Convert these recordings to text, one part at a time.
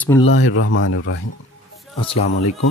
بسم اللہ الرحمن الرحیم۔ السلام علیکم۔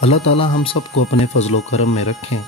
اللہ تعالی ہم سب کو اپنے فضل و کرم میں رکھیں۔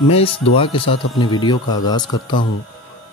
میں اس دعا کے ساتھ اپنی ویڈیو کا آغاز کرتا ہوں۔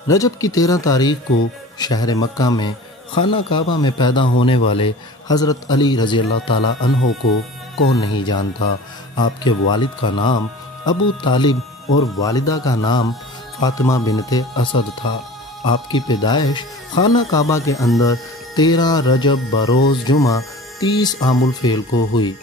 رجب کی تیرہ تاریخ کو شہر مکہ میں خانہ کعبہ میں پیدا ہونے والے حضرت علی رضی اللہ تعالی عنہ کو کون نہیں جانتا؟ آپ کے والد کا نام ابو طالب اور والدہ کا نام فاطمہ بنت اسد تھا۔ آپ کی پیدائش خانہ کعبہ کے اندر تیرہ رجب بروز جمعہ تیس عام الفیل کو ہوئی۔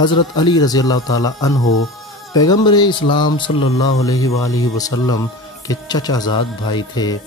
حضرت علی رضی اللہ تعالی عنہ، پیغمبر اسلام صلی اللہ علیہ وآلہ وسلم کے چچا زاد بھائی تھے۔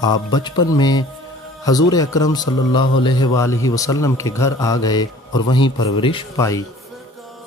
آپ بچپن میں حضور اکرم صلی اللہ علیہ وآلہ وسلم کے گھر آ گئے اور وہیں پرورش پائی۔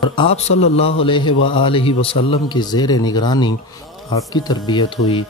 اور آپ صلی اللہ علیہ وآلہ وسلم کی زیر نگرانی آپ کی تربیت ہوئی۔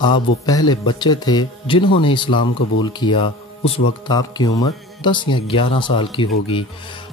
آپ وہ پہلے بچے تھے جنہوں نے اسلام قبول کیا۔ اس وقت آپ کی عمر دس یا گیارہ سال کی ہوگی۔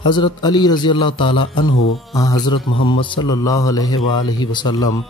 حضرت علی رضی اللہ تعالی عنہ حضرت محمد صلی اللہ علیہ وآلہ وسلم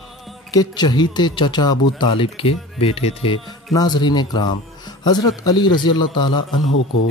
کے چہیتے چچا ابو طالب کے بیٹے تھے، ناظرین کرام۔ حضرت علی رضی اللہ تعالی عنہ کو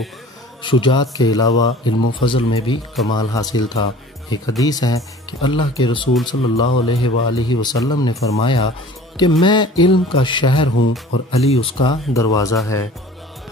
شجاعت کے علاوہ علم و فضل میں بھی کمال حاصل تھا۔ ایک حدیث ہے کہ اللہ کے رسول صلی اللہ علیہ وآلہ وسلم نے فرمایا کہ میں علم کا شہر ہوں اور علی اس کا دروازہ ہے۔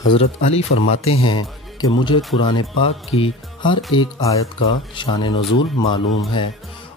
حضرت علی فرماتے ہیں کہ مجھے قرآن پاک کی ہر ایک آیت کا شان نزول معلوم ہے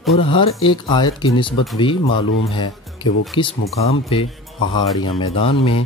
اور ہر ایک آیت کی نسبت بھی معلوم ہے کہ وہ کس مقام پہ پہاڑ یا میدان میں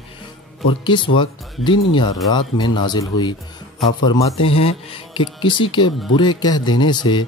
اور کس وقت دن یا رات میں نازل ہوئی۔ آپ فرماتے ہیں کہ کسی کے برے کہہ دینے سے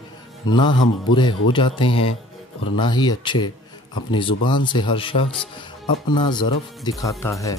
نہ ہم برے ہو جاتے ہیں اور نہ ہی اچھے۔ اپنی زبان سے ہر شخص اپنا ظرف دکھاتا ہے۔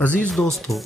عزیز دوستو،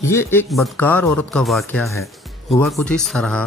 یہ ایک بدکار عورت کا واقعہ ہے۔ ہوا کچھ اس طرح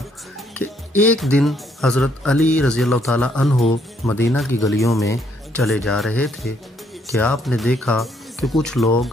کہ ایک دن حضرت علی رضی اللہ تعالی عنہ مدینہ کی گلیوں میں چلے جا رہے تھے۔ کہ آپ نے دیکھا کہ کچھ لوگ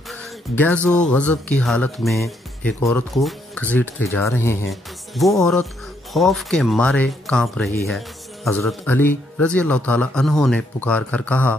گیز و غضب کی حالت میں ایک عورت کو گھسیٹتے جا رہے ہیں؟ وہ عورت خوف کے مارے کانپ رہی ہے۔ حضرت علی رضی اللہ تعالی عنہ نے پکار کر کہا،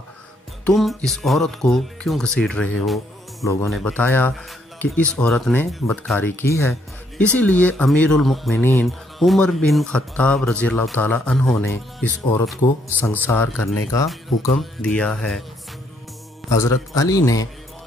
تم اس عورت کو کیوں گھسیٹ رہے ہو؟ لوگوں نے بتایا کہ اس عورت نے بدکاری کی ہے۔ اسی لیے امیر المؤمنین عمر بن خطاب رضی اللہ تعالی عنہ نے اس عورت کو سنسار کرنے کا حکم دیا ہے۔ حضرت علی نے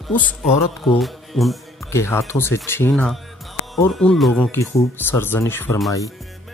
اس عورت کو ان کے ہاتھوں سے چھینا اور ان لوگوں کی خوب سرزنش فرمائی۔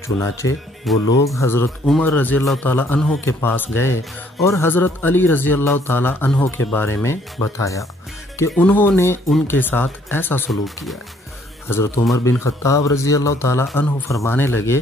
چنانچہ وہ لوگ حضرت عمر رضی اللہ تعالیٰ عنہ کے پاس گئے اور حضرت علی رضی اللہ تعالیٰ عنہ کے بارے میں بتایا۔ کہ انہوں نے ان کے ساتھ ایسا سلوک کیا ہے۔ حضرت عمر بن خطاب رضی اللہ تعالیٰ عنہ فرمانے لگے،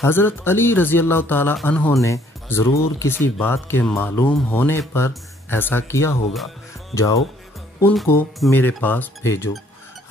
حضرت علی رضی اللہ تعالیٰ عنہ نے ضرور کسی بات کے معلوم ہونے پر ایسا کیا ہوگا۔ جاؤ، ان کو میرے پاس بھیجو۔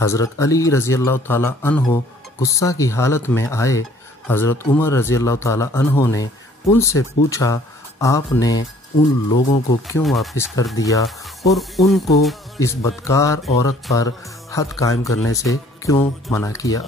حضرت علی رضی اللہ تعالیٰ عنہ غصہ کی حالت میں آئے۔ حضرت عمر رضی اللہ تعالیٰ عنہ نے ان سے پوچھا، آپ نے ان لوگوں کو کیوں واپس کر دیا اور ان کو اس بدکار عورت پر حد قائم کرنے سے کیوں منع کیا؟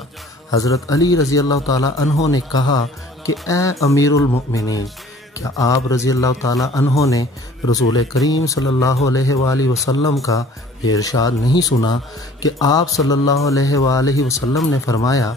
حضرت علی رضی اللہ تعالیٰ عنہ نے کہا کہ اے امیر المؤمنین، کیا آپ رضی اللہ تعالیٰ عنہ نے رسول کریم صلی اللہ علیہ وآلہ وسلم کا یہ ارشاد نہیں سنا کہ آپ صلی اللہ علیہ وآلہ وسلم نے فرمایا،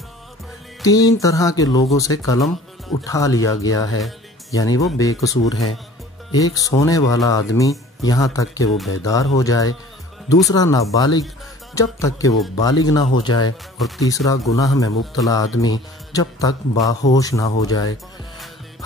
تین طرح کے لوگوں سے قلم اٹھا لیا گیا ہے یعنی وہ بے قصور ہیں۔ ایک سونے والا آدمی یہاں تک کہ وہ بیدار ہو جائے دوسرا نابالغ جب تک کہ وہ بالغ نہ ہو جائے اور تیسرا گناہ میں مبتلا آدمی جب تک باہوش نہ ہو جائے۔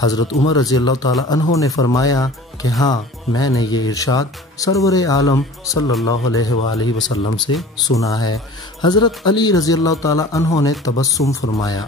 حضرت عمر رضی اللہ تعالی عنہ نے فرمایا کہ ہاں میں نے یہ ارشاد سرور عالم صلی اللہ علیہ وآلہ وسلم سے سنا ہے۔ حضرت علی رضی اللہ تعالی عنہ نے تبسم فرمایا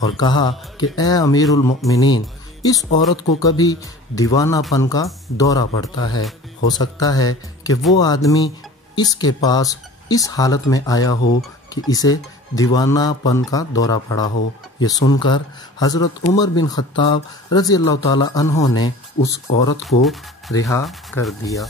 اور کہا کہ اے امیر المؤمنین، اس عورت کو کبھی دیوانہ پن کا دورہ پڑتا ہے۔ ہو سکتا ہے کہ وہ آدمی اس کے پاس اس حالت میں آیا ہو کہ اسے دیوانہ پن کا دورہ پڑا ہو۔ یہ سن کر حضرت عمر بن خطاب رضی اللہ تعالی عنہ نے اس عورت کو رہا کر دیا۔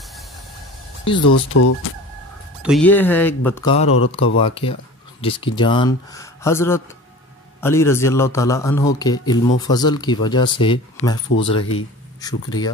اس دوستو، تو یہ ہے ایک بدکار عورت کا واقعہ جس کی جان حضرت علی رضی اللہ تعالی عنہ کے علم و فضل کی وجہ سے محفوظ رہی۔ شکریہ۔